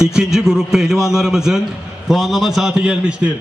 İkinci grup pehlivanlarımızın puanlama saati gelmiştir.